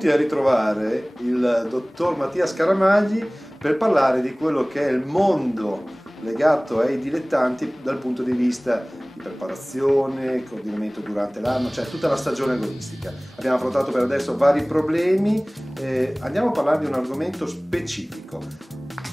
Venuti a ritrovare il dottor Mattia Scaramagli per parlare di quello che è il mondo legato ai dilettanti dal punto di vista di preparazione, coordinamento durante l'anno, cioè tutta la stagione agonistica. Abbiamo affrontato per adesso vari problemi, eh, andiamo a parlare di un argomento specifico.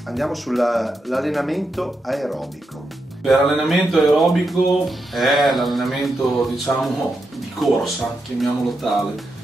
Andiamo sull'allenamento aerobico. Per allenamento aerobico è l'allenamento diciamo di corsa, chiamiamolo tale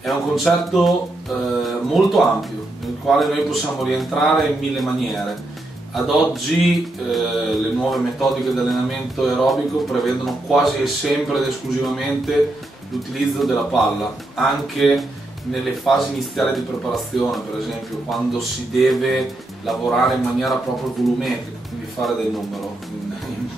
è un concetto eh, molto ampio nel quale noi possiamo rientrare in mille maniere. Ad oggi eh, le nuove metodiche di allenamento aerobico prevedono quasi sempre ed esclusivamente l'utilizzo della palla, anche nelle fasi iniziali di preparazione, per esempio quando si deve lavorare in maniera proprio volumetrica, quindi fare del numero in, in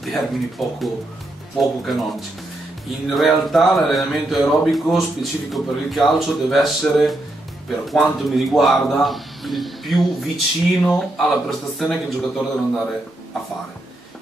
termini poco, poco canonici in realtà l'allenamento aerobico specifico per il calcio deve essere, per quanto mi riguarda, il più vicino alla prestazione che il giocatore deve andare a fare.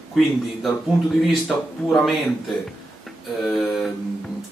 Quindi dal punto di vista puramente eh,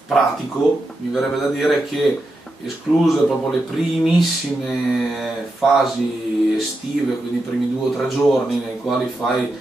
pratico, mi verrebbe da dire che escluse proprio le primissime fasi estive, quindi i primi due o tre giorni nei quali fai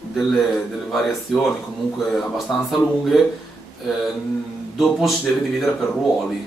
delle, delle variazioni comunque abbastanza lunghe, Ehm, dopo si deve dividere per ruoli.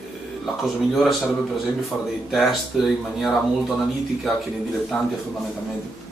Eh, la cosa migliore sarebbe per esempio fare dei test in maniera molto analitica che nei dilettanti è fondamentalmente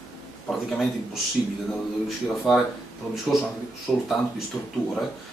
praticamente impossibile da, riuscire a fare per un discorso anche soltanto di strutture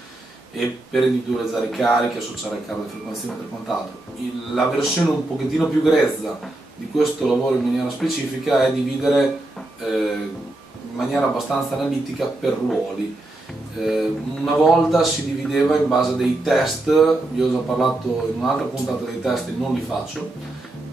e per individualizzare i carichi, associare il carico di frequenzione e quant'altro. La versione un pochettino più grezza di questo lavoro in maniera specifica è dividere eh, in maniera abbastanza analitica per ruoli una volta si divideva in base a dei test, io ho già parlato in un'altra puntata dei test e non li faccio,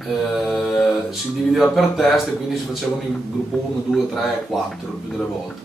eh, si divideva per test e quindi si facevano in gruppo 1, 2, 3, 4 più delle volte.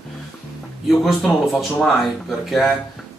Io questo non lo faccio mai perché eh,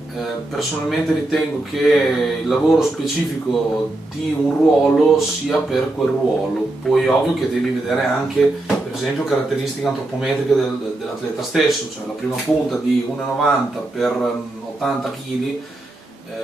personalmente ritengo che il lavoro specifico di un ruolo sia per quel ruolo, poi è ovvio che devi vedere anche per esempio caratteristiche antropometriche del, dell'atleta stesso, cioè la prima punta di 1,90 per 80 kg eh,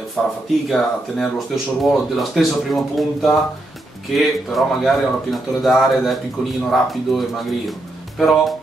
farà fatica a tenere lo stesso ruolo della stessa prima punta che però magari è un rapinatore d'aria ed è piccolino, rapido e magrino, però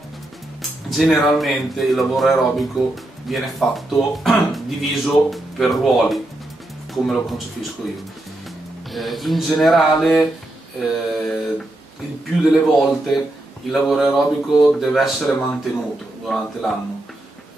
generalmente il lavoro aerobico viene fatto diviso per ruoli, come lo concepisco io. Eh, in generale, eh, il più delle volte il lavoro aerobico deve essere mantenuto durante l'anno.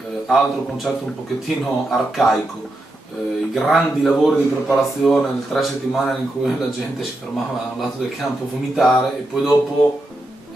Eh, altro concetto un pochettino arcaico, eh, i grandi lavori di preparazione, le tre settimane in cui la gente si fermava a un lato del campo a vomitare e poi dopo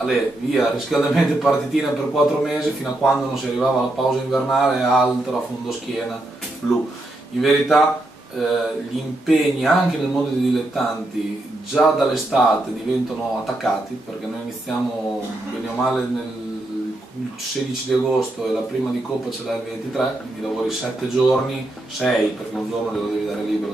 alle, via, riscaldamento partitina per quattro mesi fino a quando non si arrivava alla pausa invernale altro a fondo schiena, blu. In verità eh, gli impegni anche nel mondo dei dilettanti già dall'estate diventano attaccati perché noi iniziamo bene o male nel 16 di agosto e la prima di Coppa ce l'ha il 23, quindi lavori 7 giorni, 6 perché un giorno glielo devi dare libero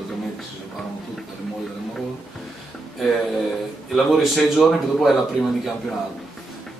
altrimenti si separano tutte le mogli dalle morose eh, e lavori sei giorni, poi dopo è la prima di campionato,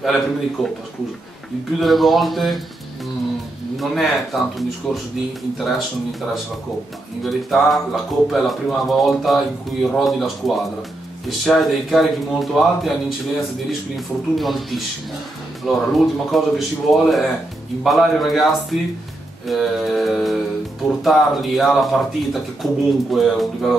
è la prima di coppa, scusa. Il più delle volte mh, mm, non è tanto un discorso di interesse o non interessa la coppa, in verità la coppa è la prima volta in cui rodi la squadra e se hai dei carichi molto alti hai un'incidenza di rischio di infortunio altissimo. Allora l'ultima cosa che si vuole è imballare i ragazzi eh, portarli alla partita che comunque è un livello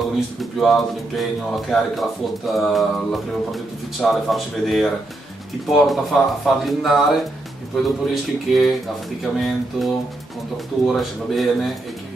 agonistico più alto, l'impegno, la carica, la fotta, la prima partita ufficiale, farsi vedere, ti porta a, fa, a farli andare e poi dopo rischi che affaticamento, contratture, se va bene e, che,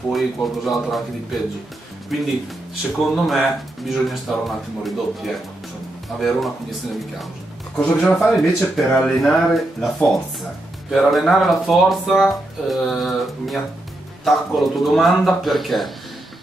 poi qualcos'altro anche di peggio. Quindi secondo me bisogna stare un attimo ridotti, ecco, insomma, avere una cognizione di causa. Cosa bisogna fare invece per allenare la forza? Per allenare la forza eh, mi attacco alla tua domanda perché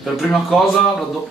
per prima cosa do-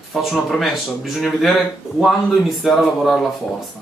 faccio una premessa, bisogna vedere quando iniziare a lavorare la forza.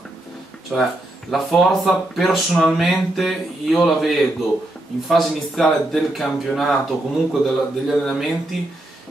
Cioè la forza personalmente io la vedo in fase iniziale del campionato, comunque del, degli allenamenti,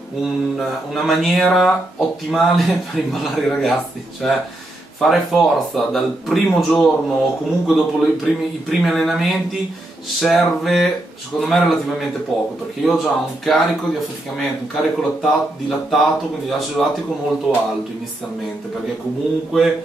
un, una maniera ottimale per imballare i ragazzi. Cioè, fare forza dal primo giorno o comunque dopo primi, i primi allenamenti serve secondo me relativamente poco perché io ho già un carico di affaticamento, un carico lattato, di lattato, quindi di acido lattico molto alto inizialmente perché comunque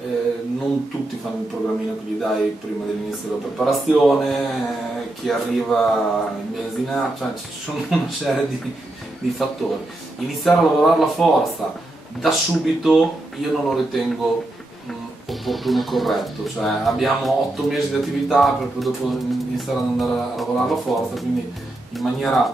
eh, non tutti fanno il programmino che gli dai prima dell'inizio della preparazione, chi arriva in benzina, cioè ci sono una serie di, di fattori. Iniziare a lavorare la forza da subito io non lo ritengo mm, opportuno e corretto, cioè abbiamo otto mesi di attività per poi dopo iniziare ad andare a lavorare la forza, quindi in maniera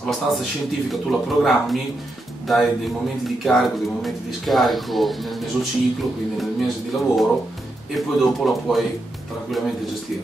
abbastanza scientifica tu la programmi, dai dei momenti di carico, dei momenti di scarico nel mesociclo, quindi nel mese di lavoro e poi dopo la puoi tranquillamente gestire.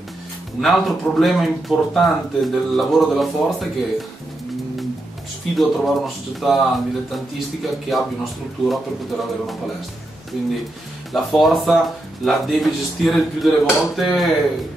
Un altro problema importante del lavoro della forza è che sfido a trovare una società dilettantistica che abbia una struttura per poter avere una palestra. Quindi la forza la devi gestire il più delle volte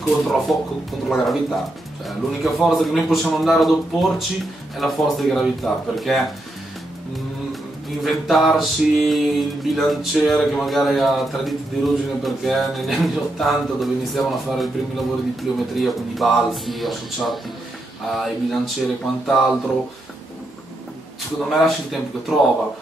contro la, contro la gravità. Cioè, l'unica forza che noi possiamo andare ad opporci è la forza di gravità, perché mh, inventarsi il bilanciere che magari ha tre dita di ruggine perché negli anni 80 dove iniziavano a fare i primi lavori di pliometria, quindi balzi associati ai bilancieri e quant'altro, secondo me lascia il tempo che trova.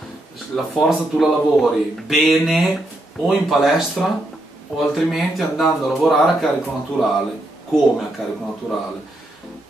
La forza tu la lavori bene o in palestra o altrimenti andando a lavorare a carico naturale. Come a carico naturale?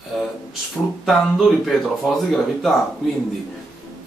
Eh, sfruttando, ripeto, la forza di gravità, quindi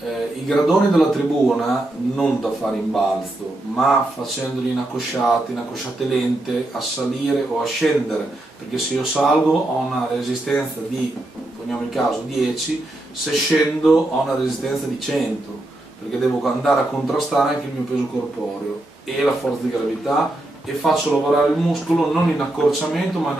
eh, i gradoni della tribuna non da fare in balzo, ma facendoli in accosciate, in accosciate lente, a salire o a scendere, perché se io salgo ho una resistenza di, poniamo il caso, 10, se scendo ho una resistenza di 100, perché devo andare a contrastare anche il mio peso corporeo e la forza di gravità e faccio lavorare il muscolo non in accorciamento ma in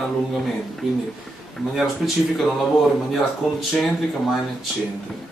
allungamento, quindi in maniera specifica non lavoro in maniera concentrica ma in eccentrica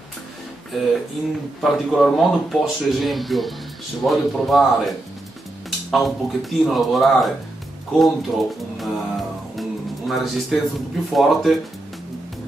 eh, in particolar modo posso esempio se voglio provare a un pochettino lavorare contro una, un, una resistenza un po' più forte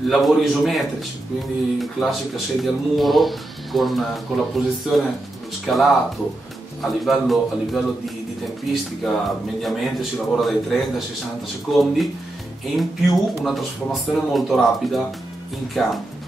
lavori isometrici quindi classica sedia al muro con, con la posizione scalato a livello, a livello di, di, tempistica mediamente si lavora dai 30 ai 60 secondi e in più una trasformazione molto rapida in campo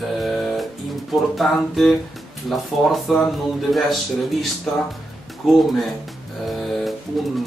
eh, importante la forza non deve essere vista come eh, un,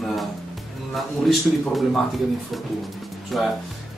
una, un, rischio di problematica di infortunio, cioè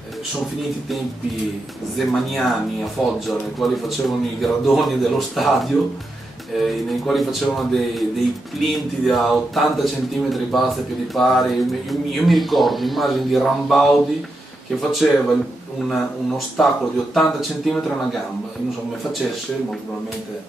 eh, sono finiti i tempi zemaniani a Foggia nei quali facevano i gradoni dello stadio eh, nei quali facevano dei, dei plinti da 80 cm base a piedi pari, io, io, io mi ricordo immagini di Rambaudi che faceva un, un, ostacolo di 80 cm a una gamba, io non so come facesse, molto probabilmente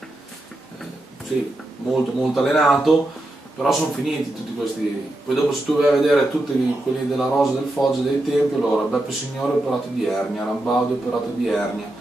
eh, sì, molto molto allenato, però sono finiti tutti questi, poi dopo se tu vai a vedere tutti quelli della Rosa del Foggia dei tempi, allora Beppe Signore operato di ernia, Rambaudi operato di ernia,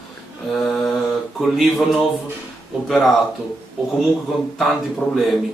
eh, con Livanov operato, o comunque con tanti problemi,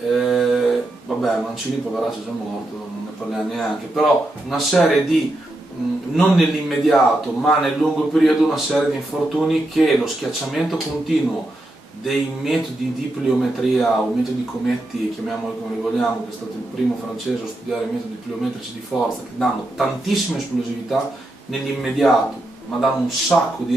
eh, vabbè Mancini poveraccio è già morto, non ne parliamo neanche, però una serie di non nell'immediato ma nel lungo periodo una serie di infortuni che lo schiacciamento continuo dei metodi di pliometria o metodi cometti, chiamiamoli come li vogliamo, che è stato il primo francese a studiare i metodi pliometrici di forza che danno tantissima esplosività nell'immediato ma danno un sacco di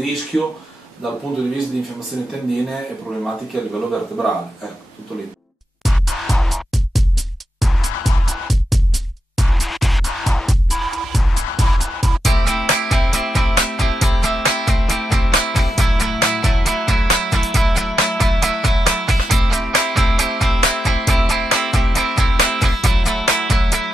rischio dal punto di vista di infiammazione tendine e problematiche a livello vertebrale. Ecco, tutto lì.